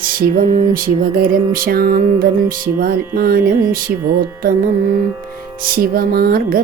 ശിവം ശിവകരം ശാന്തം ശിവാത്മാനം ശിവോത്തമം ശിവമാർഗപ്രണേതാരം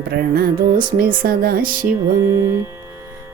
പ്രണതോസ്മി സദാശിവം.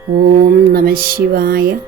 ഓം നമ ശിവായ.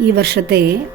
ഈ വർഷത്തെ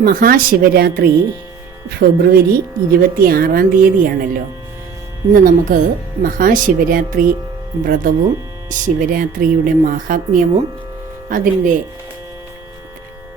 മഹാശിവരാത്രി ഫെബ്രുവരി ഇരുപത്തി ആറാം തീയതിയാണല്ലോ. ഇന്ന് നമുക്ക് മഹാശിവരാത്രി വ്രതവും ശിവരാത്രിയുടെ മാഹാത്മ്യവും അതിന്റെ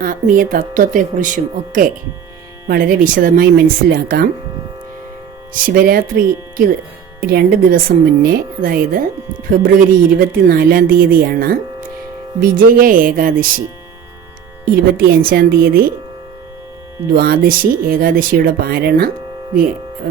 ആത്മീയ തത്വത്തെക്കുറിച്ചും ഒക്കെ വളരെ വിശദമായി മനസ്സിലാക്കാം. ശിവരാത്രിക്ക് രണ്ട് ദിവസം മുന്നേ അതായത് ഫെബ്രുവരി ഇരുപത്തിനാലാം തീയതിയാണ് വിജയ ഏകാദശി. ഇരുപത്തിയഞ്ചാം തീയതി ദ്വാദശി ഏകാദശിയുടെ പാരണ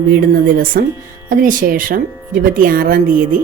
വീടുന്ന ദിവസം. അതിനുശേഷം ഇരുപത്തിയാറാം തീയതി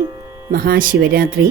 മഹാശിവരാത്രി.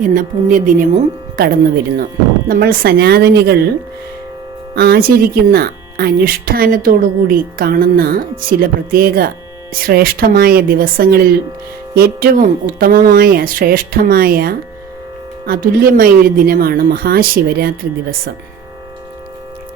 എന്ന പുണ്യദിനവും കടന്നു വരുന്നു. നമ്മൾ സനാതനികൾ ആചരിക്കുന്ന അനുഷ്ഠാനത്തോടുകൂടി കാണുന്ന ചില പ്രത്യേക ശ്രേഷ്ഠമായ ദിവസങ്ങളിൽ ഏറ്റവും ഉത്തമമായ ശ്രേഷ്ഠമായ അതുല്യമായ ഒരു ദിനമാണ് മഹാശിവരാത്രി ദിവസം.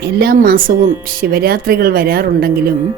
എല്ലാ മാസവും ശിവരാത്രികൾ വരാറുണ്ടെങ്കിലും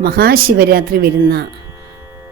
മഹാശിവരാത്രി വരുന്ന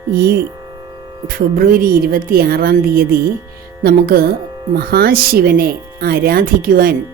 ഈ ഫെബ്രുവരി ഇരുപത്തിയാറാം തീയതി നമുക്ക് മഹാശിവനെ ആരാധിക്കുവാൻ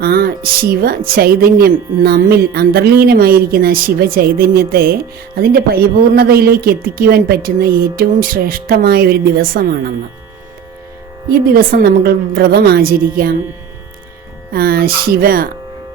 ആ ശിവ ചൈതന്യം നമ്മിൽ അന്തർലീനമായിരിക്കുന്ന ശിവ ചൈതന്യത്തെ അതിന്റെ പരിപൂർണതയിലേക്ക് എത്തിക്കുവാൻ പറ്റുന്ന ഏറ്റവും ശ്രേഷ്ഠമായ ഒരു ദിവസമാണെന്ന്. ഈ ദിവസം നമുക്ക് വ്രതം ആചരിക്കാം ശിവ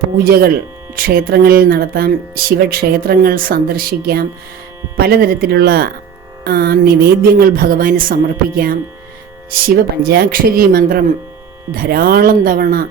പൂജകൾ ക്ഷേത്രങ്ങളിൽ നടത്താം ശിവക്ഷേത്രങ്ങൾ സന്ദർശിക്കാം പലതരത്തിലുള്ള നിവേദ്യങ്ങൾ ഭഗവാന് സമർപ്പിക്കാം. ശിവ പഞ്ചാക്ഷരി മന്ത്രം ധാരാളം തവണ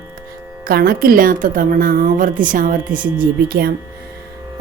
കണക്കില്ലാത്ത തവണ ആവർത്തിച്ച് ആവർത്തിച്ച് ജപിക്കാം.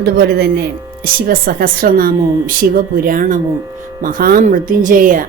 അതുപോലെ തന്നെ ശിവസഹസ്രനാമവും ശിവപുരാണവും മഹാമൃത്യുഞ്ജയ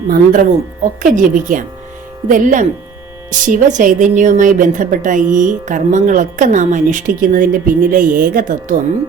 മന്ത്രവും ഒക്കെ ജപിക്കാം. ഇതെല്ലാം ശിവചൈതന്യവുമായി ബന്ധപ്പെട്ട ഈ കർമ്മങ്ങളൊക്കെ നാം അനുഷ്ഠിക്കുന്നതിന്റെ പിന്നിലെ ഏക തത്വം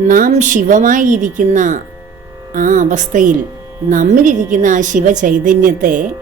നാം ശിവമായി ഇരിക്കുന്ന ആ അവസ്ഥയിൽ നമ്മിലിരിക്കുന്ന ആ ശിവചൈതന്യത്തെ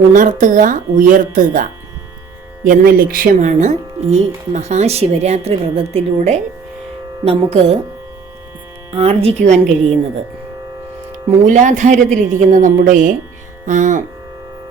ഉണർത്തുക ഉയർത്തുക എന്ന ലക്ഷ്യമാണ് ഈ മഹാശിവരാത്രി വ്രതത്തിലൂടെ നമുക്ക് ആർജിക്കുവാൻ കഴിയുന്നത്. മൂലാധാരത്തിലിരിക്കുന്ന നമ്മുടെ ആ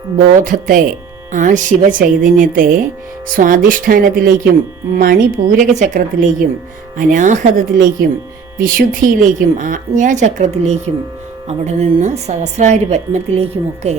ബോധത്തെ ആ ശിവചൈതന്യത്തെ സ്വാധിഷ്ഠാനത്തിലേക്കും മണിപൂരക ചക്രത്തിലേക്കും അനാഹതത്തിലേക്കും വിശുദ്ധിയിലേക്കും ആജ്ഞാചക്രത്തിലേക്കും അവിടെ നിന്ന് സഹസ്രാരി പത്മത്തിലേക്കുമൊക്കെ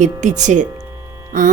എത്തിച്ച് ആ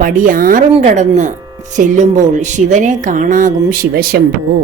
പടി ആറും കടന്ന് ചെല്ലുമ്പോൾ ശിവനെ കാണാകും ശിവശംഭോ.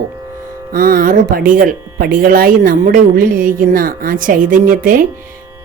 ആ ആറ് പടികൾ പടികളായി നമ്മുടെ ഉള്ളിലിരിക്കുന്ന ആ ചൈതന്യത്തെ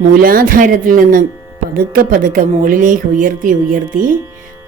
മൂലാധാരത്തിൽ നിന്നും പതുക്കെ പതുക്കെ മുകളിലേക്ക് ഉയർത്തി ഉയർത്തി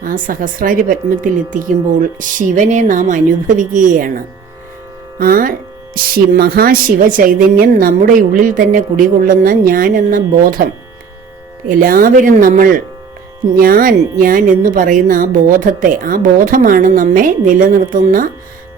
ആ സഹസ്രാരി പത്മത്തിൽ എത്തിക്കുമ്പോൾ ശിവനെ നാം അനുഭവിക്കുകയാണ്. ആ ശി മഹാശിവ ചൈതന്യം നമ്മുടെ ഉള്ളിൽ തന്നെ കുടികൊള്ളുന്ന ഞാൻ എന്ന ബോധം. എല്ലാവരും നമ്മൾ ഞാൻ ഞാൻ എന്ന് പറയുന്ന ആ ബോധത്തെ ആ ബോധമാണ് നമ്മെ നിലനിർത്തുന്ന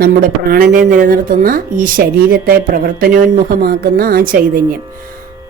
നമ്മുടെ പ്രാണനെ നിലനിർത്തുന്ന ഈ ശരീരത്തെ പ്രവർത്തനോന്മുഖമാക്കുന്ന ആ ചൈതന്യം.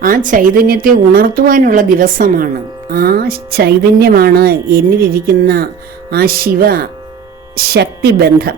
ആ ചൈതന്യത്തെ ഉണർത്തുവാനുള്ള ദിവസമാണ്. ആ ചൈതന്യമാണ് എന്നിലിരിക്കുന്ന ആ ശിവ ശക്തിബന്ധം.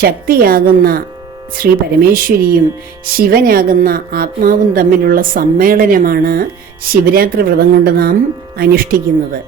ശക്തിയാകുന്ന ശ്രീ പരമേശ്വരിയും ശിവനാകുന്ന ആത്മാവും തമ്മിലുള്ള സമ്മേളനമാണ് ശിവരാത്രി വ്രതം കൊണ്ട് നാം അനുഷ്ഠിക്കുന്നത്.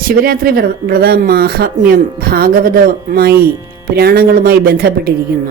ശിവരാത്രി വ്ര- വ്രത മാഹാത്മ്യം ഭാഗവതമായി പുരാണങ്ങളുമായി ബന്ധപ്പെട്ടിരിക്കുന്നു.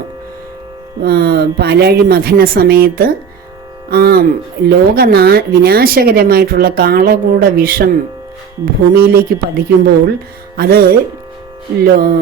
പാലാഴി മഥന സമയത്ത് ആ ലോകനാ വിനാശകരമായിട്ടുള്ള കാളകൂട വിഷം ഭൂമിയിലേക്ക് പതിക്കുമ്പോൾ അത്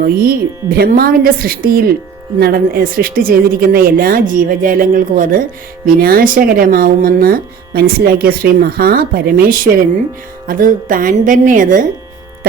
ഈ ബ്രഹ്മാവിന്റെ സൃഷ്ടിയിൽ നട സൃഷ്ടി ചെയ്തിരിക്കുന്ന എല്ലാ ജീവജാലങ്ങൾക്കും അത് വിനാശകരമാവുമെന്ന് മനസ്സിലാക്കിയ ശ്രീ മഹാപരമേശ്വരൻ അത് താൻ തന്നെ അത്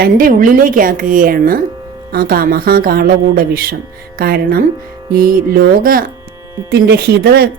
തന്റെ ഉള്ളിലേക്കാക്കുകയാണ് ആ കാ മഹാകാളകൂട വിഷം. കാരണം ഈ ലോകത്തിന്റെ ഹിത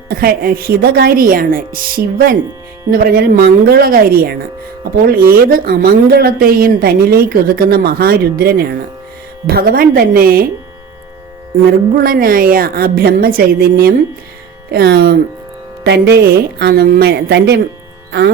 ഹിതകാരിയാണ് ശിവൻ എന്ന് പറഞ്ഞാൽ മംഗളകാരിയാണ്. അപ്പോൾ ഏത് അമംഗളത്തെയും തന്നിലേക്ക് ഒതുക്കുന്ന മഹാരുദ്രനാണ്. ഭഗവാൻ തന്നെ നിർഗുണനായ ആ ബ്രഹ്മചൈതന്യം തന്റെ തന്റെ ആ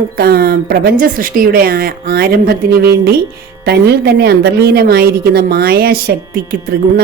പ്രപഞ്ച സൃഷ്ടിയുടെ ആരംഭത്തിന് വേണ്ടി തന്നിൽ തന്നെ അന്തർലീനമായിരിക്കുന്ന മായാശക്തിക്ക് ത്രിഗുണ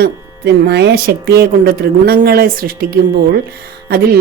മായാശക്തിയെ കൊണ്ട് ത്രിഗുണങ്ങളെ സൃഷ്ടിക്കുമ്പോൾ അതിൽ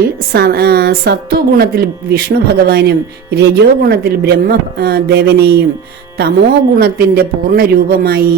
സത്വഗുണത്തിൽ വിഷ്ണു ഭഗവാനും രജോ ഗുണത്തിൽ ബ്രഹ്മദേവനെയും തമോ ഗുണത്തിന്റെ പൂർണരൂപമായി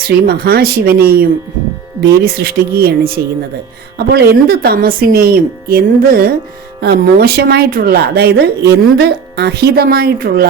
ശ്രീ മഹാശിവനെയും ദേവി സൃഷ്ടിക്കുകയാണ് ചെയ്യുന്നത്. അപ്പോൾ എന്ത് തമസിനെയും എന്ത് മോശമായിട്ടുള്ള അതായത് എന്ത് അഹിതമായിട്ടുള്ള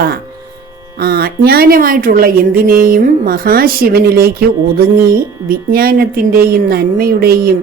അജ്ഞാനമായിട്ടുള്ള എന്തിനേയും മഹാശിവനിലേക്ക് ഒതുങ്ങി വിജ്ഞാനത്തിന്റെയും നന്മയുടെയും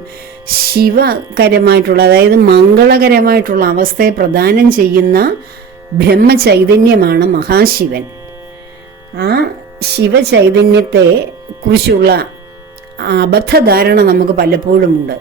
ശിവകരമായിട്ടുള്ള അതായത് മംഗളകരമായിട്ടുള്ള അവസ്ഥയെ പ്രദാനം ചെയ്യുന്ന ബ്രഹ്മചൈതന്യമാണ് മഹാശിവൻ. ആ ശിവചൈതന്യത്തെ കുറിച്ചുള്ള അബദ്ധധാരണ നമുക്ക് പലപ്പോഴും ഉണ്ട്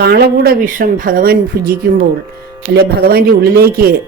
കാളകൂട വിഷം ഭഗവാൻ ഭുജിക്കുമ്പോൾ അല്ലെ ഭഗവാന്റെ ഉള്ളിലേക്ക്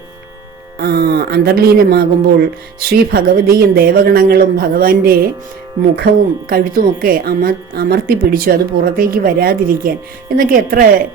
അന്തർലീനമാകുമ്പോൾ ശ്രീ ഭഗവതിയും ദേവഗണങ്ങളും ഭഗവാന്റെ മുഖവും കഴുത്തുമൊക്കെ അമർ അമർത്തി പിടിച്ചു അത് പുറത്തേക്ക് വരാതിരിക്കാൻ. എന്നൊക്കെ എത്ര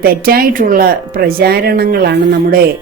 തെറ്റായിട്ടുള്ള പ്രചാരണങ്ങളാണ് നമ്മുടെ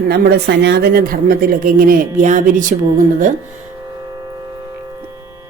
നമ്മുടെ സനാതന ധർമ്മത്തിലൊക്കെ ഇങ്ങനെ വ്യാപരിച്ചു പോകുന്നത്.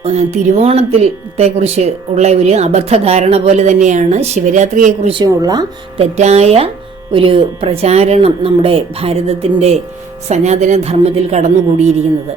ഏഹ് തിരുവോണത്തിലത്തെക്കുറിച്ച് ഉള്ള ഒരു അബദ്ധധാരണ പോലെ തന്നെയാണ് ശിവരാത്രിയെക്കുറിച്ചുമുള്ള തെറ്റായ ഒരു പ്രചാരണം നമ്മുടെ ഭാരതത്തിന്റെ സനാതന ധർമ്മത്തിൽ കടന്നുകൂടിയിരിക്കുന്നത്.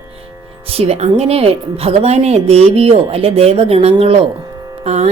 ശിവ അങ്ങനെ ഭഗവാനെ ദേവിയോ അല്ലെ ദേവഗണങ്ങളോ ആ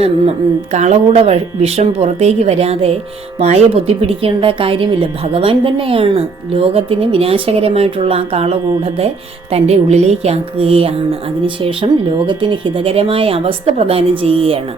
കാളകൂട വിഷം പുറത്തേക്ക് വരാതെ വായ പൊത്തിപ്പിടിക്കേണ്ട കാര്യമില്ല. ഭഗവാൻ തന്നെയാണ് ലോകത്തിന് വിനാശകരമായിട്ടുള്ള ആ കാളകൂടത്തെ തന്റെ ഉള്ളിലേക്കാക്കുകയാണ്. അതിനുശേഷം ലോകത്തിന് ഹിതകരമായ അവസ്ഥ പ്രദാനം ചെയ്യുകയാണ്.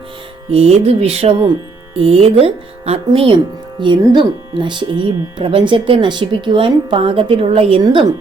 ഏത് വിഷവും ഏത് അഗ്നിയും എന്തും നശി ഈ പ്രപഞ്ചത്തെ നശിപ്പിക്കുവാൻ പാകത്തിലുള്ള എന്തും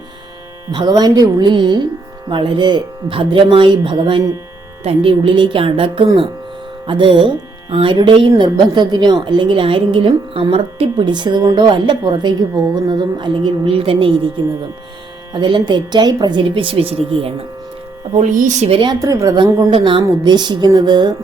ഭഗവാന്റെ ഉള്ളിൽ വളരെ ഭദ്രമായി ഭഗവാൻ തന്റെ ഉള്ളിലേക്ക് അടക്കുന്നു. അത് ആരുടെയും നിർബന്ധത്തിനോ അല്ലെങ്കിൽ ആരെങ്കിലും അമർത്തി പിടിച്ചതുകൊണ്ടോ അല്ല പുറത്തേക്ക് പോകുന്നതും അല്ലെങ്കിൽ ഉള്ളിൽ തന്നെ ഇരിക്കുന്നതും. അതെല്ലാം തെറ്റായി പ്രചരിപ്പിച്ച് വെച്ചിരിക്കുകയാണ്. അപ്പോൾ ഈ ശിവരാത്രി വ്രതം കൊണ്ട് നാം ഉദ്ദേശിക്കുന്നത്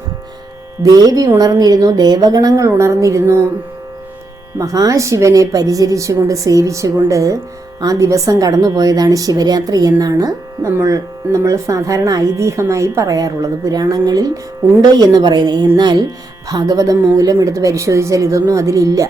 ദേവി ഉണർന്നിരുന്നു ദേവഗണങ്ങൾ ഉണർന്നിരുന്നു. മഹാശിവനെ പരിചരിച്ചുകൊണ്ട് സേവിച്ചുകൊണ്ട് ആ ദിവസം കടന്നുപോയതാണ് ശിവരാത്രി എന്നാണ് നമ്മൾ നമ്മൾ സാധാരണ ഐതിഹ്യമായി പറയാറുള്ളത്. പുരാണങ്ങളിൽ ഉണ്ട് എന്ന് പറയുന്നത്. എന്നാൽ ഭാഗവതം മൂലം എടുത്ത് പരിശോധിച്ചാൽ ഇതൊന്നും അതിലില്ല.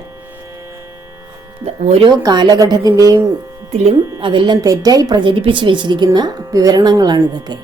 ഓരോ കാലഘട്ടത്തിന്റെയും ത്തിലും അതെല്ലാം തെറ്റായി പ്രചരിപ്പിച്ചു വെച്ചിരിക്കുന്ന വിവരണങ്ങളാണ് ഇതൊക്കെ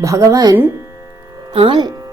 ഭഗവാൻ ആ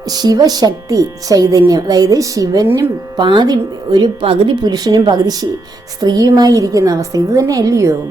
ശിവശക്തി ചൈതന്യം. അതായത് ശിവനും പാതി ഒരു പകുതി പുരുഷനും പകുതി സ്ത്രീയുമായി ഇരിക്കുന്ന അവസ്ഥ. ഇത് തന്നെ അല്ലയോ?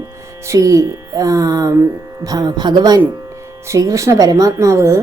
ശ്രീ ഭഗവാൻ ശ്രീകൃഷ്ണ പരമാത്മാവ്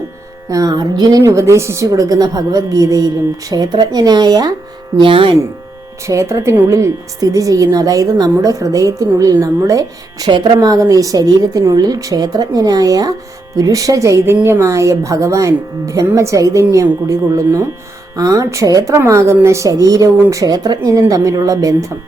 അർജുനൻ ഉപദേശിച്ചു കൊടുക്കുന്ന ഭഗവത്ഗീതയിലും ക്ഷേത്രജ്ഞനായ ഞാൻ ക്ഷേത്രത്തിനുള്ളിൽ സ്ഥിതി ചെയ്യുന്നു. അതായത് നമ്മുടെ ഹൃദയത്തിനുള്ളിൽ നമ്മുടെ ക്ഷേത്രമാകുന്ന ഈ ശരീരത്തിനുള്ളിൽ ക്ഷേത്രജ്ഞനായ പുരുഷ ചൈതന്യമായ ഭഗവാൻ ബ്രഹ്മചൈതന്യം കുടികൊള്ളുന്നു. ആ ക്ഷേത്രമാകുന്ന ശരീരവും ക്ഷേത്രജ്ഞനും തമ്മിലുള്ള ബന്ധം.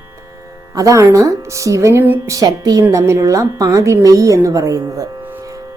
അതാണ് ശിവനും ശക്തിയും തമ്മിലുള്ള പാതിമെയ് എന്ന് പറയുന്നത്.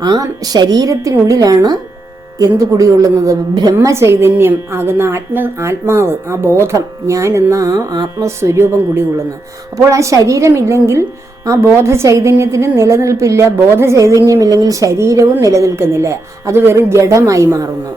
ആ ശരീരത്തിനുള്ളിലാണ് എന്ത് കുടികൊള്ളുന്നത്? ബ്രഹ്മചൈതന്യം ആകുന്ന ആത്മ ആത്മാവ് ആ ബോധം ഞാൻ എന്ന ആ ആത്മസ്വരൂപം കുടികൊള്ളുന്നു. അപ്പോൾ ആ ശരീരമില്ലെങ്കിൽ ആ ബോധ ചൈതന്യത്തിന് നിലനിൽപ്പില്ല ബോധ ചൈതന്യമില്ലെങ്കിൽ ശരീരവും നിലനിൽക്കുന്നില്ല. അത് വെറും ജഡമായി മാറുന്നു.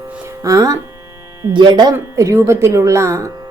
ആ ജഡം രൂപത്തിലുള്ള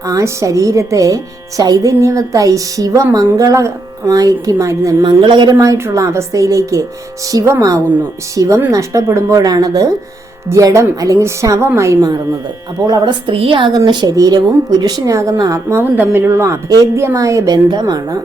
ആ ശരീരത്തെ ചൈതന്യവത്തായി ശിവമംഗളമാക്കി മാറ്റുന്ന മംഗളകരമായിട്ടുള്ള അവസ്ഥയിലേക്ക് ശിവമാവുന്നു ശിവം നഷ്ടപ്പെടുമ്പോഴാണത് ജഡം അല്ലെങ്കിൽ ശവമായി മാറുന്നത്. അപ്പോൾ അവിടെ സ്ത്രീയാകുന്ന ശരീരവും പുരുഷനാകുന്ന ആത്മാവും തമ്മിലുള്ള അഭേദ്യമായ ബന്ധമാണ്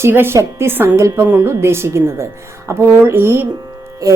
ശിവശക്തി സങ്കല്പം കൊണ്ട് ഉദ്ദേശിക്കുന്നത്. അപ്പോൾ ഈ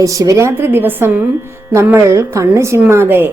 ശിവരാത്രി ദിവസം നമ്മൾ കണ്ണു ചിമ്മാതെ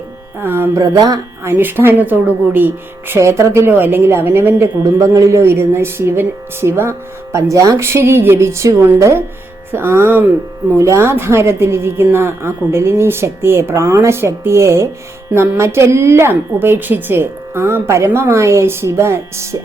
വ്രത അനുഷ്ഠാനത്തോടുകൂടി ക്ഷേത്രത്തിലോ അല്ലെങ്കിൽ അവനവന്റെ കുടുംബങ്ങളിലോ ഇരുന്ന് ശിവൻ ശിവ പഞ്ചാക്ഷരി ജപിച്ചുകൊണ്ട് ആ മൂലാധാരത്തിലിരിക്കുന്ന ആ കുണ്ടലിനി ശക്തിയെ പ്രാണശക്തിയെ മറ്റെല്ലാം ഉപേക്ഷിച്ച് ആ പരമമായ ശിവ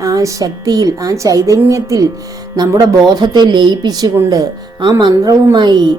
ആ ശക്തിയിൽ ആ ചൈതന്യത്തിൽ നമ്മുടെ ബോധത്തെ ലയിപ്പിച്ചുകൊണ്ട് ആ മന്ത്രവുമായി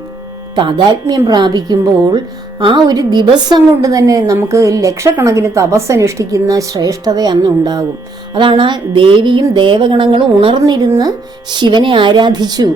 താതാത്മ്യം പ്രാപിക്കുമ്പോൾ ആ ഒരു ദിവസം കൊണ്ട് തന്നെ നമുക്ക് ലക്ഷക്കണക്കിന് തപസ്സനുഷ്ഠിക്കുന്ന ശ്രേഷ്ഠത അന്ന് ഉണ്ടാകും. അതാണ് ദേവിയും ദേവഗണങ്ങളും ഉണർന്നിരുന്ന് ശിവനെ ആരാധിച്ചു.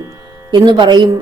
എന്ന് പറയും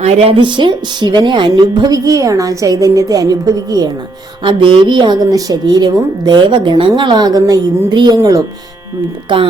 ആരാധിച്ച് ശിവനെ അനുഭവിക്കുകയാണ് ആ ചൈതന്യത്തെ അനുഭവിക്കുകയാണ്. ആ ദേവിയാകുന്ന ശരീരവും ദേവഗണങ്ങളാകുന്ന ഇന്ദ്രിയങ്ങളും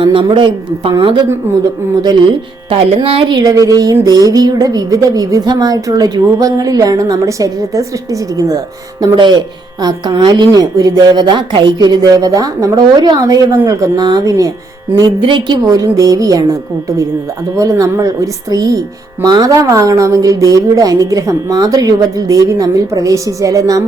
നമ്മുടെ പാദം മുത- മുതൽ തലനാരിഴ വരെയും ദേവിയുടെ വിവിധ വിവിധമായിട്ടുള്ള രൂപങ്ങളിലാണ് നമ്മുടെ ശരീരത്തെ സൃഷ്ടിച്ചിരിക്കുന്നത്. നമ്മുടെ കാലിന് ഒരു ദേവത കൈക്കൊരു ദേവത നമ്മുടെ ഓരോ അവയവങ്ങൾക്കും നാവിന് നിദ്രയ്ക്ക് പോലും ദേവിയാണ് കൂട്ടുവരുന്നത്. അതുപോലെ നമ്മൾ ഒരു സ്ത്രീ മാതാവാകണമെങ്കിൽ ദേവിയുടെ അനുഗ്രഹം മാതൃരൂപത്തിൽ ദേവി നമ്മിൽ പ്രവേശിച്ചാലേ നാം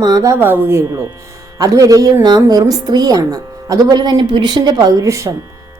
മാതാവാവുകയുള്ളൂ. അതുവരെയും നാം വെറും സ്ത്രീയാണ്. അതുപോലെ തന്നെ പുരുഷന്റെ പൗരുഷം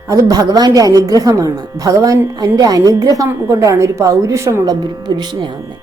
അത് ഭഗവാന്റെ അനുഗ്രഹമാണ്. ഭഗവാൻ എന്റെ അനുഗ്രഹം കൊണ്ടാണ് ഒരു പൗരുഷമുള്ള പുരു- പുരുഷനാകുന്നത്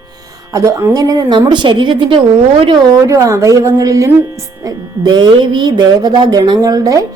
അത് അങ്ങനെ നമ്മുടെ ശരീരത്തിന്റെ ഓരോ ഓരോ അവയവങ്ങളിലും ദേവി ദേവതാ ഗണങ്ങളുടെ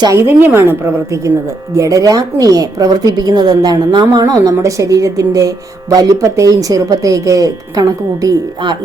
ചൈതന്യമാണ് പ്രവർത്തിക്കുന്നത്. ജഡരാഗ്നിയെ പ്രവർത്തിപ്പിക്കുന്നത് എന്താണ്? നാമാണോ നമ്മുടെ ശരീരത്തിന്റെ വലിപ്പത്തെയും ചെറുപ്പത്തെയൊക്കെ കണക്ക് കൂട്ടി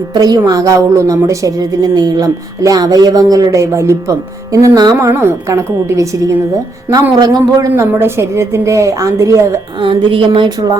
ഇത്രയും ആകാവുള്ളൂ നമ്മുടെ ശരീരത്തിന്റെ നീളം അല്ലെ അവയവങ്ങളുടെ വലിപ്പം എന്ന് നാമാണോ കണക്ക് കൂട്ടി വെച്ചിരിക്കുന്നത്? നാം ഉറങ്ങുമ്പോഴും നമ്മുടെ ശരീരത്തിന്റെ ആന്തരിക ആന്തരികമായിട്ടുള്ള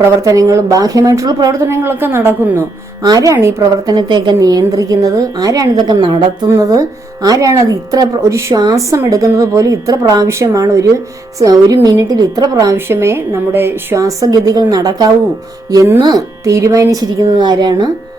പ്രവർത്തനങ്ങളും ബാഹ്യമായിട്ടുള്ള പ്രവർത്തനങ്ങളൊക്കെ നടക്കുന്നു. ആരാണ് ഈ പ്രവർത്തനത്തെയൊക്കെ നിയന്ത്രിക്കുന്നത്? ആരാണ് ഇതൊക്കെ നടത്തുന്നത്? ആരാണ് അത് ഇത്ര ഒരു ശ്വാസം എടുക്കുന്നത് പോലും ഇത്ര പ്രാവശ്യമാണ് ഒരു ഒരു മിനിറ്റിൽ ഇത്ര പ്രാവശ്യമേ നമ്മുടെ ശ്വാസഗതികൾ നടക്കാവൂ എന്ന് തീരുമാനിച്ചിരിക്കുന്നത് ആരാണ്?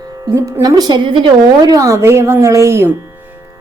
നമ്മുടെ ശരീരത്തിന്റെ ഓരോ അവയവങ്ങളെയും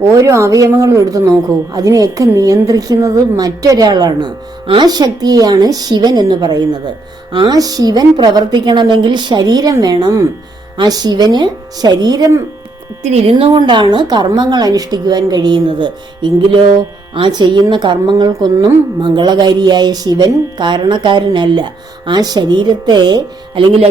ഓരോ അവയവങ്ങളും എടുത്തു നോക്കൂ. അതിനെയൊക്കെ നിയന്ത്രിക്കുന്നത് മറ്റൊരാളാണ്. ആ ശക്തിയെയാണ് ശിവൻ എന്ന് പറയുന്നത്. ആ ശിവൻ പ്രവർത്തിക്കണമെങ്കിൽ ശരീരം വേണം. ആ ശിവന് ശരീരം ത്തിലിരുന്നു കൊണ്ടാണ് കർമ്മങ്ങൾ അനുഷ്ഠിക്കുവാൻ കഴിയുന്നത്. എങ്കിലോ ആ ചെയ്യുന്ന കർമ്മങ്ങൾക്കൊന്നും മംഗളകാരിയായ ശിവൻ കാരണക്കാരനല്ല. ആ ശരീരത്തെ അല്ലെങ്കിൽ ആ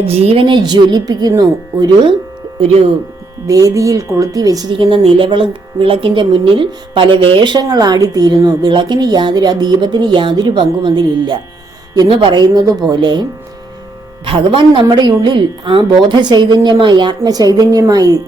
ജീവനെ ജ്വലിപ്പിക്കുന്നു. ഒരു ഒരു വേദിയിൽ കൊളുത്തി വെച്ചിരിക്കുന്ന നിലവിള വിളക്കിന്റെ മുന്നിൽ പല വേഷങ്ങൾ ആടിത്തീരുന്നു വിളക്കിന് യാതൊരു ആ ദീപത്തിന് യാതൊരു പങ്കും അതിലില്ല. എന്ന് പറയുന്നത് പോലെ ഭഗവാൻ നമ്മുടെ ഉള്ളിൽ ആ ബോധചൈതന്യമായി ആത്മചൈതന്യമായി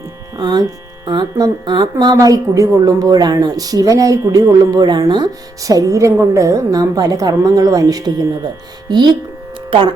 ആത്മ ആത്മാവായി കുടികൊള്ളുമ്പോഴാണ് ശിവനായി കുടികൊള്ളുമ്പോഴാണ് ശരീരം കൊണ്ട് നാം പല കർമ്മങ്ങളും അനുഷ്ഠിക്കുന്നത്. ഈ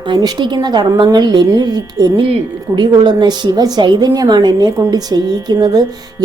അനുഷ്ഠിക്കുന്ന കർമ്മങ്ങളിൽ എന്നിൽ എന്നിൽ കുടികൊള്ളുന്ന ശിവ ചൈതന്യമാണ് എന്നെ കൊണ്ട് ചെയ്യിക്കുന്നത്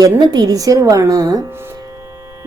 എന്ന തിരിച്ചറിവാണ്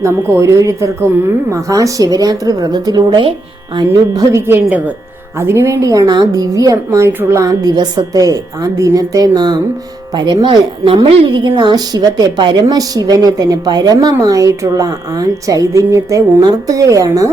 നമുക്ക് ഓരോരുത്തർക്കും മഹാശിവരാത്രി വ്രതത്തിലൂടെ അനുഭവിക്കേണ്ടത്. അതിനുവേണ്ടിയാണ് ആ ദിവ്യമായിട്ടുള്ള ആ ദിവസത്തെ ആ ദിനത്തെ നാം പരമ നമ്മളിലിരിക്കുന്ന ആ ശിവത്തെ പരമശിവനെ തന്നെ പരമമായിട്ടുള്ള ആ ചൈതന്യത്തെ ഉണർത്തുകയാണ്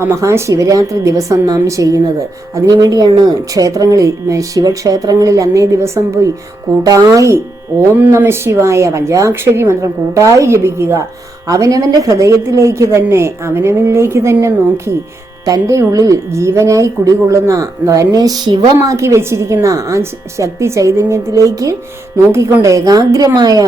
ആ മഹാശിവരാത്രി ദിവസം നാം ചെയ്യുന്നത്. അതിനുവേണ്ടിയാണ് ക്ഷേത്രങ്ങളിൽ ശിവക്ഷേത്രങ്ങളിൽ അന്നേ ദിവസം പോയി കൂട്ടായി ഓം നമ ശിവായ പഞ്ചാക്ഷരി മന്ത്രം കൂട്ടായി ജപിക്കുക. അവനവന്റെ ഹൃദയത്തിലേക്ക് തന്നെ അവനവനിലേക്ക് തന്നെ നോക്കി തന്റെ ഉള്ളിൽ ജീവനായി കുടികൊള്ളുന്ന തന്നെ ശിവമാക്കി വെച്ചിരിക്കുന്ന ആ ശക്തി ചൈതന്യത്തിലേക്ക് നോക്കിക്കൊണ്ട് ഏകാഗ്രമായ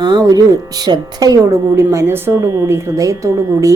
ആ ഒരു ശ്രദ്ധയോടുകൂടി മനസ്സോടുകൂടി ഹൃദയത്തോടുകൂടി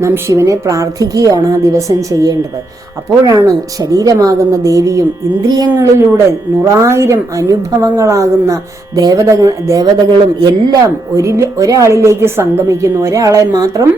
നാം ശിവനെ പ്രാർത്ഥിക്കുകയാണ് ആ ദിവസം ചെയ്യേണ്ടത്. അപ്പോഴാണ് ശരീരമാകുന്ന ദേവിയും ഇന്ദ്രിയങ്ങളിലൂടെ നൂറായിരം അനുഭവങ്ങളാകുന്ന ദേവതകൾ ദേവതകളും എല്ലാം ഒരു ഒരാളിലേക്ക് സംഗമിക്കുന്നു. ഒരാളെ മാത്രം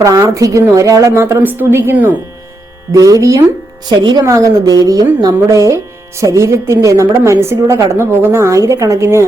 പ്രാർത്ഥിക്കുന്നു ഒരാളെ മാത്രം സ്തുതിക്കുന്നു. ദേവിയും ശരീരമാകുന്ന ദേവിയും നമ്മുടെ ശരീരത്തിന്റെ നമ്മുടെ മനസ്സിലൂടെ കടന്നു പോകുന്ന ആയിരക്കണക്കിന്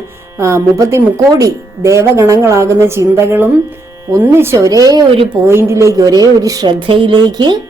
മുപ്പത്തി മുക്കോടി ദേവഗണങ്ങളാകുന്ന ചിന്തകളും ഒന്നിച്ച് ഒരേ ഒരു പോയിന്റിലേക്ക് ഒരേ ഒരു ശ്രദ്ധയിലേക്ക്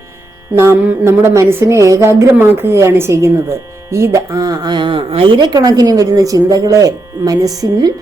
നാം നമ്മുടെ മനസ്സിനെ ഏകാഗ്രമാക്കുകയാണ് ചെയ്യുന്നത്. ഈ ആയിരക്കണക്കിന് വരുന്ന ചിന്തകളെ മനസ്സിൽ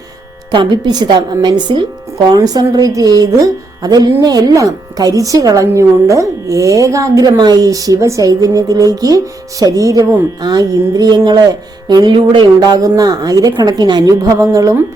തപിപ്പിച്ച് മനസ്സിൽ കോൺസെൻട്രേറ്റ് ചെയ്ത് അതെല്ലാം എല്ലാം കരിച്ചു കളഞ്ഞുകൊണ്ട് ഏകാഗ്രമായി ശിവചൈതന്യത്തിലേക്ക് ശരീരവും ആ ഇന്ദ്രിയങ്ങളെ ിലൂടെ ഉണ്ടാകുന്ന ആയിരക്കണക്കിന് അനുഭവങ്ങളും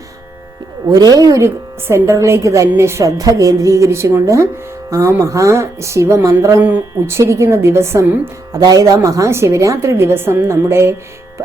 ഒരേ ഒരു സെന്ററിലേക്ക് തന്നെ ശ്രദ്ധ കേന്ദ്രീകരിച്ചുകൊണ്ട് ആ മഹാശിവമന്ത്രം ഉച്ചരിക്കുന്ന ദിവസം അതായത് ആ മഹാശിവരാത്രി ദിവസം നമ്മുടെ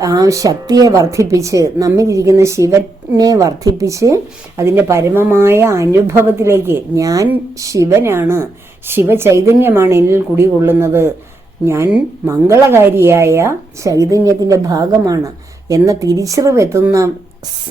ആ ശക്തിയെ വർദ്ധിപ്പിച്ച് നമ്മിലിരിക്കുന്ന ശിവനെ വർദ്ധിപ്പിച്ച് അതിന്റെ പരമമായ അനുഭവത്തിലേക്ക് ഞാൻ ശിവനാണ്. ശിവചൈതന്യമാണ് എന്നിൽ കുടികൊള്ളുന്നത്. ഞാൻ മംഗളകാരിയായ ചൈതന്യത്തിന്റെ ഭാഗമാണ് എന്ന തിരിച്ചറിവെത്തുന്ന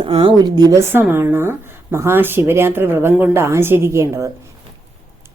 ആ ഒരു ദിവസമാണ് മഹാശിവരാത്രി വ്രതം കൊണ്ട് ആചരിക്കേണ്ടത്.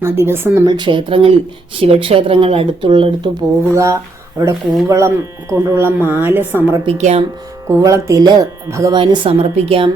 ആ ദിവസം നമ്മൾ ക്ഷേത്രങ്ങളിൽ ശിവക്ഷേത്രങ്ങൾ അടുത്തുള്ളിടത്ത് പോവുക അവിടെ കൂവളം കൊണ്ടുള്ള മാല സമർപ്പിക്കാം കൂവളത്തിൽ ഭഗവാന് സമർപ്പിക്കാം.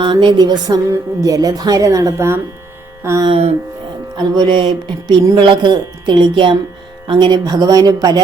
അന്നേ ദിവസം ജലധാര നടത്താം അതുപോലെ പിൻവിളക്ക് തെളിക്കാം. അങ്ങനെ ഭഗവാന് പല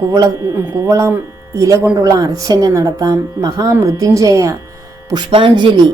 കൂവള കൂവളം ഇല കൊണ്ടുള്ള അർച്ചന നടത്താം. മഹാമൃത്യുഞ്ജയ പുഷ്പാഞ്ജലി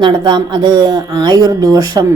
നടത്താം. അത് ആയുർദോഷം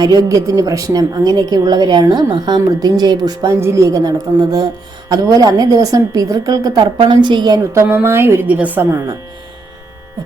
ആരോഗ്യത്തിന് പ്രശ്നം അങ്ങനെയൊക്കെ ഉള്ളവരാണ് മഹാമൃത്യുഞ്ജയ പുഷ്പാഞ്ജലിയൊക്കെ നടത്തുന്നത്. അതുപോലെ അന്നേ ദിവസം പിതൃക്കൾക്ക് തർപ്പണം ചെയ്യാൻ ഉത്തമമായ ഒരു ദിവസമാണ്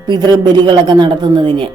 പിതൃബലികളൊക്കെ നടത്തുന്നതിന്.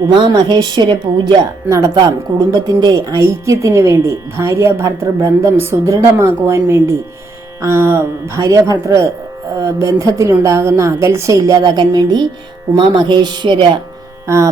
ഉമാമഹേശ്വര പൂജ നടത്താം. കുടുംബത്തിന്റെ ഐക്യത്തിന് വേണ്ടി ഭാര്യ ഭർത്തൃ ബന്ധം സുദൃഢമാക്കുവാൻ വേണ്ടി ആ, ഭാര്യ ഭർത്തൃ ആ, ബന്ധത്തിലുണ്ടാകുന്ന അകൽച്ച ഇല്ലാതാക്കാൻ വേണ്ടി ഉമാമഹേശ്വര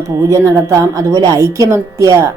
പൂജ നടത്താം. അതുപോലെ ഐക്യമത്യ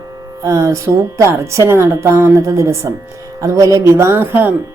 സൂക്ത അർച്ചന നടത്താം അന്നത്തെ ദിവസം. അതുപോലെ വിവാഹം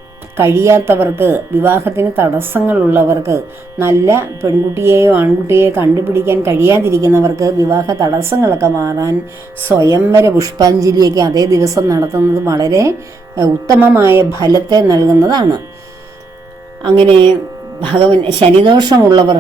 കഴിയാത്തവർക്ക് വിവാഹത്തിന് തടസ്സങ്ങളുള്ളവർക്ക് നല്ല പെൺകുട്ടിയെയോ ആൺകുട്ടിയെയോ കണ്ടുപിടിക്കാൻ കഴിയാതിരിക്കുന്നവർക്ക് വിവാഹ തടസ്സങ്ങളൊക്കെ മാറാൻ സ്വയംവര പുഷ്പാഞ്ജലിയൊക്കെ അതേ ദിവസം നടത്തുന്നത് വളരെ ഉത്തമമായ ഫലത്തെ നൽകുന്നതാണ്. അങ്ങനെ ഭഗവൻ ശനിദോഷമുള്ളവർ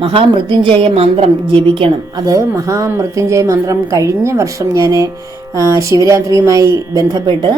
മഹാമൃത്യുഞ്ജയ മന്ത്രം ജപിക്കണം. അത് മഹാമൃത്യുഞ്ജയ മന്ത്രം കഴിഞ്ഞ വർഷം ഞാൻ ശിവരാത്രിയുമായി ബന്ധപ്പെട്ട്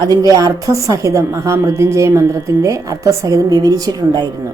അതിന്റെ അർത്ഥസഹിതം മഹാമൃത്യുഞ്ജയ മന്ത്രത്തിന്റെ അർത്ഥസഹിതം വിവരിച്ചിട്ടുണ്ടായിരുന്നു.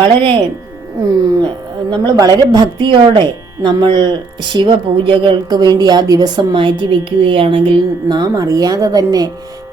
വളരെ നമ്മൾ വളരെ ഭക്തിയോടെ നമ്മൾ ശിവപൂജകൾക്ക് വേണ്ടി ആ ദിവസം മാറ്റി വെക്കുകയാണെങ്കിൽ നാം അറിയാതെ തന്നെ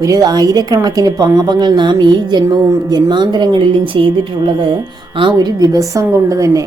ഒരു ആയിരക്കണക്കിന് പാപങ്ങൾ നാം ഈ ജന്മവും ജന്മാന്തരങ്ങളിലും ചെയ്തിട്ടുള്ളത് ആ ഒരു ദിവസം കൊണ്ട് തന്നെ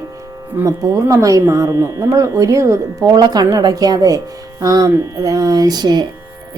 പൂർണമായി മാറുന്നു. നമ്മൾ ഒരു പോള കണ്ണടയ്ക്കാതെ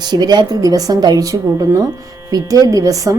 ശിവരാത്രി ദിവസം കഴിച്ചു കൂട്ടുന്നു. പിറ്റേ ദിവസം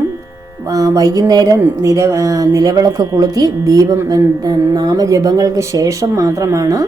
വൈകുന്നേരം നില നിലവിളക്ക് കൊളുത്തി ദീപം നാമജപങ്ങൾക്ക് ശേഷം മാത്രമാണ്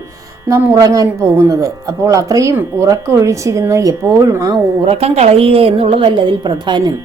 നാം ഉറങ്ങാൻ പോകുന്നത്. അപ്പോൾ അത്രയും ഉറക്കമൊഴിച്ചിരുന്ന് എപ്പോഴും ആ ഉറക്കം കളയുക എന്നുള്ളതല്ല അതിൽ പ്രധാനം.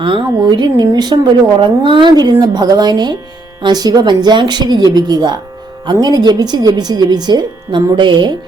ആ ഒരു നിമിഷം പോലും ഉറങ്ങാതിരുന്ന ഭഗവാനെ ആ ശിവ പഞ്ചാക്ഷരി ജപിക്കുക. അങ്ങനെ ജപിച്ച് ജപിച്ച് ജപിച്ച് നമ്മുടെ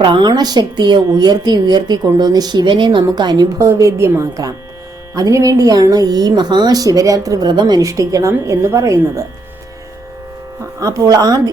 പ്രാണശക്തിയെ ഉയർത്തി ഉയർത്തി കൊണ്ടുവന്ന് ശിവനെ നമുക്ക് അനുഭവവേദ്യമാക്കാം. അതിനുവേണ്ടിയാണ് ഈ മഹാശിവരാത്രി വ്രതം അനുഷ്ഠിക്കണം എന്ന് പറയുന്നത്. അപ്പോൾ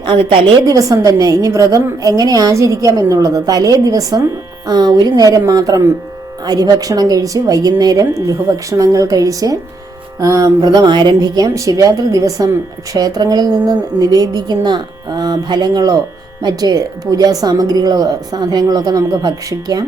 ആ തലേ ദിവസം തന്നെ ഇനി വ്രതം എങ്ങനെ ആചരിക്കാം എന്നുള്ളത് തലേ ദിവസം ഒരു നേരം മാത്രം അരിഭക്ഷണം കഴിച്ച് വൈകുന്നേരം ലഘുഭക്ഷണങ്ങൾ കഴിച്ച് വ്രതം ആരംഭിക്കാം. ശിവരാത്രി ദിവസം ക്ഷേത്രങ്ങളിൽ നിന്ന് നിവേദിക്കുന്ന ഫലങ്ങളോ മറ്റ് പൂജാ സാമഗ്രികളോ സാധനങ്ങളോ ഒക്കെ നമുക്ക് ഭക്ഷിക്കാം.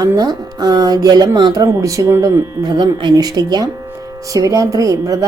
അന്ന് ജലം മാത്രം കുടിച്ചുകൊണ്ടും വ്രതം അനുഷ്ഠിക്കാം. ശിവരാത്രി വ്രത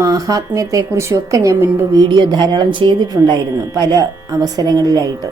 മാഹാത്മ്യത്തെക്കുറിച്ചൊക്കെ ഞാൻ മുൻപ് വീഡിയോ ധാരാളം ചെയ്തിട്ടുണ്ടായിരുന്നു പല അവസരങ്ങളിലായിട്ട്.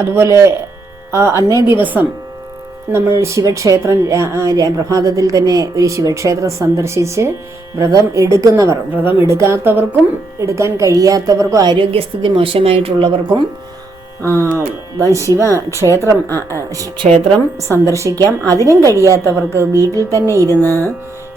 അതുപോലെ അന്നേ ദിവസം നമ്മൾ ശിവക്ഷേത്രം പ്രഭാതത്തിൽ തന്നെ ഒരു ശിവക്ഷേത്രം സന്ദർശിച്ച് വ്രതം എടുക്കുന്നവർ വ്രതം എടുക്കാത്തവർക്കും എടുക്കാൻ കഴിയാത്തവർക്കും ആരോഗ്യസ്ഥിതി മോശമായിട്ടുള്ളവർക്കും ശിവ ക്ഷേത്രം ക്ഷേത്രം സന്ദർശിക്കാം. അതിനും കഴിയാത്തവർക്ക് വീട്ടിൽ തന്നെ ഇരുന്ന്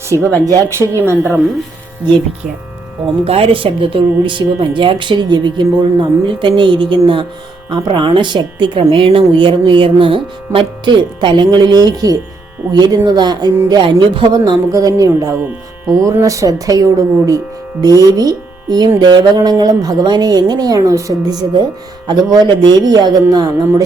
ശിവ പഞ്ചാക്ഷരി മന്ത്രം ജപിക്കാം ഓംകാര ശബ്ദത്തോടുകൂടി ശിവ പഞ്ചാക്ഷരി ജപിക്കുമ്പോൾ നമ്മിൽ തന്നെ ഇരിക്കുന്ന ആ പ്രാണശക്തി ക്രമേണ ഉയർന്നുയർന്ന് മറ്റ് തലങ്ങളിലേക്ക് ഉയരുന്നതിന്റെ അനുഭവം നമുക്ക് തന്നെ ഉണ്ടാകും. പൂർണ ശ്രദ്ധയോടുകൂടി ദേവി ഈയും ദേവഗണങ്ങളും ഭഗവാനെ എങ്ങനെയാണോ ശ്രദ്ധിച്ചത്? അതുപോലെ ദേവിയാകുന്ന നമ്മുടെ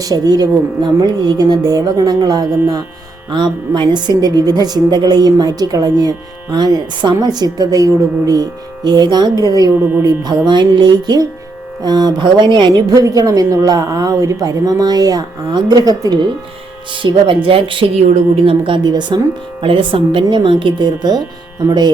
ശരീരവും നമ്മളിലിരിക്കുന്ന ദേവഗണങ്ങളാകുന്ന ആ മനസ്സിന്റെ വിവിധ ചിന്തകളെയും മാറ്റിക്കളഞ്ഞ് ആ സമചിത്തതയോടുകൂടി ഏകാഗ്രതയോടുകൂടി ഭഗവാനിലേക്ക് ഭഗവാനെ അനുഭവിക്കണമെന്നുള്ള ആ ഒരു പരമമായ ആഗ്രഹത്തിൽ ശിവപഞ്ചാക്ഷരിയോടുകൂടി നമുക്ക് ആ ദിവസം വളരെ സമ്പന്നമാക്കി തീർത്ത് നമ്മുടെ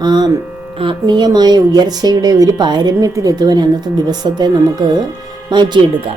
ആ ആത്മീയമായ ഉയർച്ചയുടെ ഒരു പാരമ്യത്തിലെത്തുവാൻ അന്നത്തെ ദിവസത്തെ നമുക്ക് മാറ്റിയെടുക്കാം.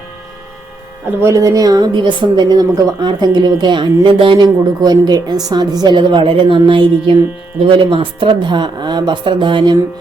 അതുപോലെ തന്നെ ആ ദിവസം തന്നെ നമുക്ക് ആർക്കെങ്കിലുമൊക്കെ അന്നദാനം കൊടുക്കുവാൻ സാധിച്ചാൽ അത് വളരെ നന്നായിരിക്കും. അതുപോലെ വസ്ത്രധാ വസ്ത്രദാനം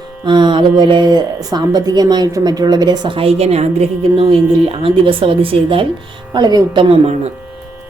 അതുപോലെ സാമ്പത്തികമായിട്ട് മറ്റുള്ളവരെ സഹായിക്കാൻ ആഗ്രഹിക്കുന്നു എങ്കിൽ ആ ദിവസം അത് ചെയ്താൽ വളരെ ഉത്തമമാണ്.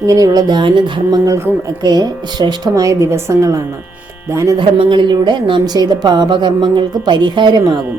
ഇങ്ങനെയുള്ള ദാനധർമ്മങ്ങൾക്കും ഒക്കെ ശ്രേഷ്ഠമായ ദിവസങ്ങളാണ്. ദാനധർമ്മങ്ങളിലൂടെ നാം ചെയ്ത പാപകർമ്മങ്ങൾക്ക് പരിഹാരമാകും.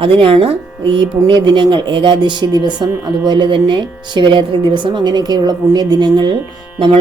അതിനാണ് ഈ പുണ്യദിനങ്ങൾ ഏകാദശി ദിവസം അതുപോലെ തന്നെ ശിവരാത്രി ദിവസം അങ്ങനെയൊക്കെയുള്ള പുണ്യദിനങ്ങളിൽ നമ്മൾ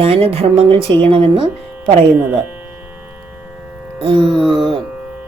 ദാനധർമ്മങ്ങൾ ചെയ്യണമെന്ന് പറയുന്നത്.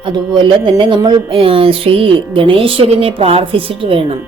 അതുപോലെ തന്നെ നമ്മൾ ശ്രീ ഗണേശ്വരനെ പ്രാർത്ഥിച്ചിട്ട് വേണം.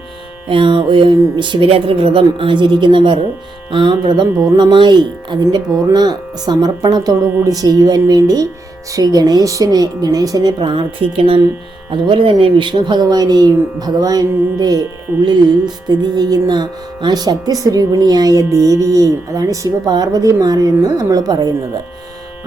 ശിവരാത്രി വ്രതം ആചരിക്കുന്നവർ ആ വ്രതം പൂർണമായി അതിന്റെ പൂർണ സമർപ്പണത്തോടുകൂടി ചെയ്യുവാൻ വേണ്ടി ശ്രീ ഗണേശനെ ഗണേശനെ പ്രാർത്ഥിക്കണം. അതുപോലെ തന്നെ വിഷ്ണു ഭഗവാനെയും ഭഗവാന്റെ ഉള്ളിൽ സ്ഥിതി ചെയ്യുന്ന ആ ശക്തി സ്വരൂപിണിയായ ദേവിയെയും അതാണ് ശിവപാർവതിമാരെന്ന് നമ്മൾ പറയുന്നത്.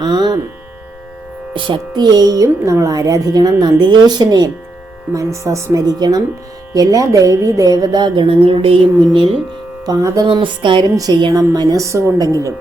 ആ ശക്തിയെയും നമ്മൾ ആരാധിക്കണം. നന്ദികേശനെ മനസ്സ സ്മരിക്കണം എല്ലാ ദേവീ ദേവതാ ഗണങ്ങളുടെയും മുന്നിൽ പാദനമസ്കാരം ചെയ്യണം മനസ്സുകൊണ്ടെങ്കിലും.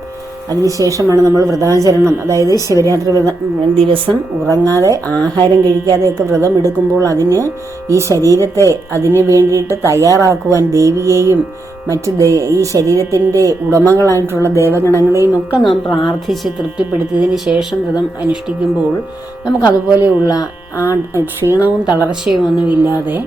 അതിനുശേഷമാണ് നമ്മൾ വ്രതാചരണം. അതായത് ശിവരാത്രി വ്രതം ദിവസം ഉറങ്ങാതെ ആഹാരം കഴിക്കാതെയൊക്കെ വ്രതം എടുക്കുമ്പോൾ അതിന് ഈ ശരീരത്തെ അതിന് വേണ്ടിയിട്ട് തയ്യാറാക്കുവാൻ ദേവിയെയും മറ്റ് ഈ ശരീരത്തിന്റെ ഉടമകളായിട്ടുള്ള ദേവഗണങ്ങളെയും ഒക്കെ നാം പ്രാർത്ഥിച്ച് തൃപ്തിപ്പെടുത്തിയതിന് ശേഷം വ്രതം അനുഷ്ഠിക്കുമ്പോൾ നമുക്കതുപോലെയുള്ള ആ ക്ഷീണവും തളർച്ചയും ഒന്നുമില്ലാതെ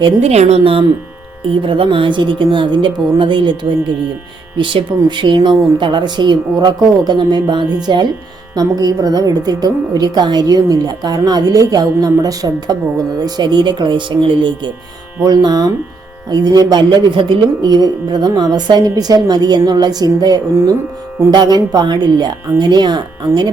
എന്തിനാണോ നാം ഈ വ്രതം ആചരിക്കുന്നത് അതിന്റെ പൂർണതയിലെത്തുവാൻ കഴിയും. വിശപ്പും ക്ഷീണവും തളർച്ചയും ഉറക്കവും ഒക്കെ നമ്മെ ബാധിച്ചാൽ നമുക്ക് ഈ വ്രതം എടുത്തിട്ടും ഒരു കാര്യവുമില്ല. കാരണം അതിലേക്കാവും നമ്മുടെ ശ്രദ്ധ പോകുന്നത് ശരീരക്ലേശങ്ങളിലേക്ക്. അപ്പോൾ നാം ഇതിന് വല്ല വിധത്തിലും ഈ വ്രതം അവസാനിപ്പിച്ചാൽ മതി എന്നുള്ള ചിന്ത ഒന്നും ഉണ്ടാകാൻ പാടില്ല. അങ്ങനെ അങ്ങനെ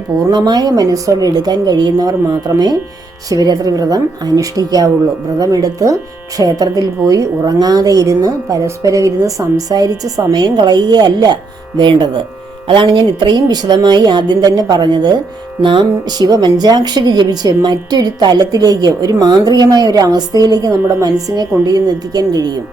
പൂർണമായ മനസ്സോടെ എടുക്കാൻ കഴിയുന്നവർ മാത്രമേ ശിവരാത്രി വ്രതം അനുഷ്ഠിക്കാവുള്ളൂ. വ്രതമെടുത്ത് ക്ഷേത്രത്തിൽ പോയി ഉറങ്ങാതെ ഇരുന്ന് പരസ്പരം ഇരുന്ന് സംസാരിച്ച് സമയം കളയുകയല്ല വേണ്ടത്. അതാണ് ഞാൻ ഇത്രയും വിശദമായി ആദ്യം തന്നെ പറഞ്ഞത്. നാം ശിവപഞ്ചാക്ഷരി ജപിച്ച് മറ്റൊരു തലത്തിലേക്ക് ഒരു മാന്ത്രികമായ ഒരു അവസ്ഥയിലേക്ക് നമ്മുടെ മനസ്സിനെ കൊണ്ടുചെന്ന് എത്തിക്കാൻ കഴിയും.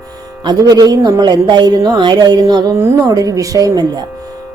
അതുവരെയും നമ്മൾ എന്തായിരുന്നോ ആരായിരുന്നോ അതൊന്നും അവിടെ ഒരു വിഷയമല്ല.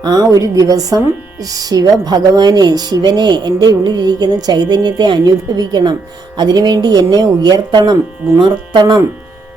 ആ ഒരു ദിവസം ശിവ ഭഗവാനെ ശിവനെ എന്റെ ഉള്ളിലിരിക്കുന്ന ചൈതന്യത്തെ അനുഭവിക്കണം. അതിനുവേണ്ടി എന്നെ ഉയർത്തണം ഉണർത്തണം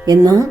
എന്ന്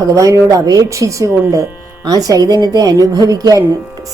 ഭഗവാനോട് അപേക്ഷിച്ചുകൊണ്ട് ആ ചൈതന്യത്തെ അനുഭവിക്കാൻ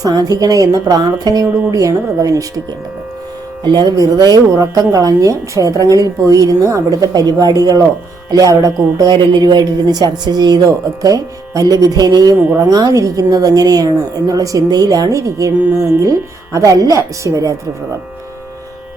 സാധിക്കണം എന്ന പ്രാർത്ഥനയോടുകൂടിയാണ് വ്രതം അനുഷ്ഠിക്കേണ്ടത് അല്ലാതെ വെറുതെ ഉറക്കം കളഞ്ഞ് ക്ഷേത്രങ്ങളിൽ പോയിരുന്ന് അവിടുത്തെ പരിപാടികളോ അല്ലെ അവിടെ കൂട്ടുകാരെല്ലാവരുമായിട്ടിരുന്ന് ചർച്ച ചെയ്തോ ഒക്കെ വല്ല വിധേനയും ഉറങ്ങാതിരിക്കുന്നത് എങ്ങനെയാണ് എന്നുള്ള ചിന്തയിലാണ് ഇരിക്കുന്നതെങ്കിൽ അതല്ല ശിവരാത്രി വ്രതം.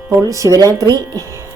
അപ്പോൾ ശിവരാത്രി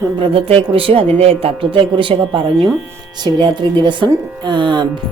വ്രതത്തെക്കുറിച്ചും അതിന്റെ തത്വത്തെക്കുറിച്ചൊക്കെ പറഞ്ഞു. ശിവരാത്രി ദിവസം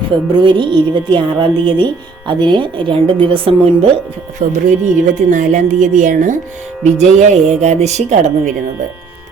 ഫെബ്രുവരി ഇരുപത്തി ആറാം തീയതി. അതിന് രണ്ട് ദിവസം മുൻപ് ഫെബ്രുവരി ഇരുപത്തിനാലാം തീയതിയാണ് വിജയ ഏകാദശി കടന്നു വരുന്നത്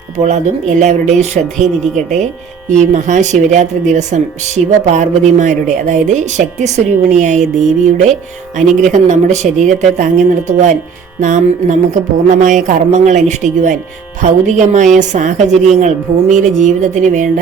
അപ്പോൾ അതും എല്ലാവരുടെയും ശ്രദ്ധയിലിരിക്കട്ടെ ഈ മഹാശിവരാത്രി ദിവസം ശിവപാർവതിമാരുടെ അതായത് ശക്തി സ്വരൂപിണിയായ ദേവിയുടെ അനുഗ്രഹം നമ്മുടെ ശരീരത്തെ താങ്ങി നിർത്തുവാൻ നാം നമുക്ക് പൂർണമായ കർമ്മങ്ങൾ അനുഷ്ഠിക്കുവാൻ ഭൗതികമായ സാഹചര്യങ്ങൾ ഭൂമിയിലെ ജീവിതത്തിന് വേണ്ട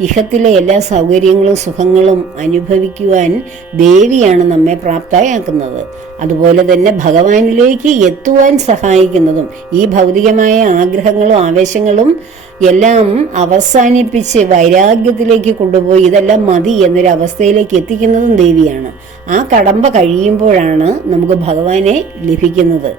ഇഹത്തിലെ എല്ലാ സൗകര്യങ്ങളും സുഖങ്ങളും അനുഭവിക്കുവാൻ ദേവിയാണ് നമ്മെ പ്രാപ്തയാക്കുന്നത്. അതുപോലെ തന്നെ ഭഗവാനിലേക്ക് എത്തുവാൻ സഹായിക്കുന്നതും ഈ ഭൗതികമായ ആഗ്രഹങ്ങളും ആവേശങ്ങളും എല്ലാം അവസാനിപ്പിച്ച് വൈരാഗ്യത്തിലേക്ക് കൊണ്ടുപോയി ഇതെല്ലാം മതി എന്നൊരു അവസ്ഥയിലേക്ക് എത്തിക്കുന്നതും ദേവിയാണ്. ആ കടമ്പ കഴിയുമ്പോഴാണ് നമുക്ക് ഭഗവാനെ ലഭിക്കുന്നത്.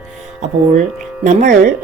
അപ്പോൾ നമ്മൾ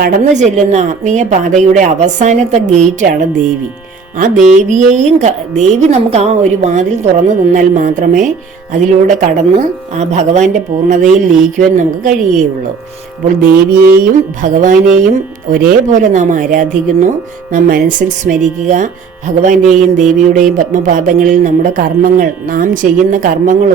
കടന്നു ചെല്ലുന്ന ആത്മീയ പാതയുടെ അവസാനത്തെ ഗേറ്റാണ് ദേവി. ആ ദേവിയെയും ദേവി നമുക്ക് ആ ഒരു വാതിൽ തുറന്നു തന്നാൽ മാത്രമേ അതിലൂടെ കടന്ന് ആ ഭഗവാന്റെ പൂർണതയിൽ ലയിക്കുവാൻ നമുക്ക് കഴിയുകയുള്ളൂ. അപ്പോൾ ദേവിയെയും ഭഗവാനെയും ഒരേപോലെ നാം ആരാധിക്കുന്നു. നാം മനസ്സിൽ സ്മരിക്കുക. ഭഗവാന്റെയും ദേവിയുടെയും പത്മപാദങ്ങളിൽ നമ്മുടെ കർമ്മങ്ങൾ നാം ചെയ്യുന്ന കർമ്മങ്ങൾ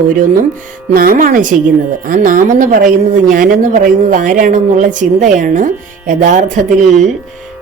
ഓരോന്നും നാമാണ് ചെയ്യുന്നത്. ആ നാമെന്ന് പറയുന്നത് ഞാനെന്ന് പറയുന്നത് ആരാണെന്നുള്ള ചിന്തയാണ് യഥാർത്ഥത്തിൽ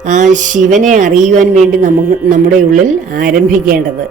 ആ ശിവനെ അറിയുവാൻ വേണ്ടി നമുക്ക് നമ്മുടെ ഉള്ളിൽ ആരംഭിക്കേണ്ടത്.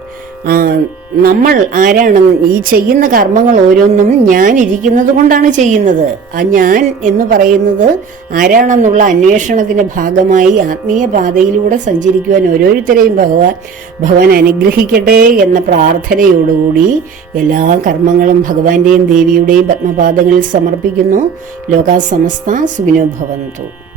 നമ്മൾ ആരാണ്? ഈ ചെയ്യുന്ന കർമ്മങ്ങൾ ഓരോന്നും ഞാൻ ഇരിക്കുന്നത് കൊണ്ടാണ് ചെയ്യുന്നത്. ആ ഞാൻ എന്ന് പറയുന്നത് ആരാണെന്നുള്ള അന്വേഷണത്തിന്റെ ഭാഗമായി ആത്മീയ പാതയിലൂടെ സഞ്ചരിക്കുവാൻ ഓരോരുത്തരെയും ഭഗവാൻ ഭഗവാൻ അനുഗ്രഹിക്കട്ടെ എന്ന പ്രാർത്ഥനയോടുകൂടി എല്ലാ കർമ്മങ്ങളും ഭഗവാന്റെയും ദേവിയുടെയും പത്മപാദങ്ങളിൽ സമർപ്പിക്കുന്നു. ലോകാസമസ്ത സുഖിനോ ഭവന്തു.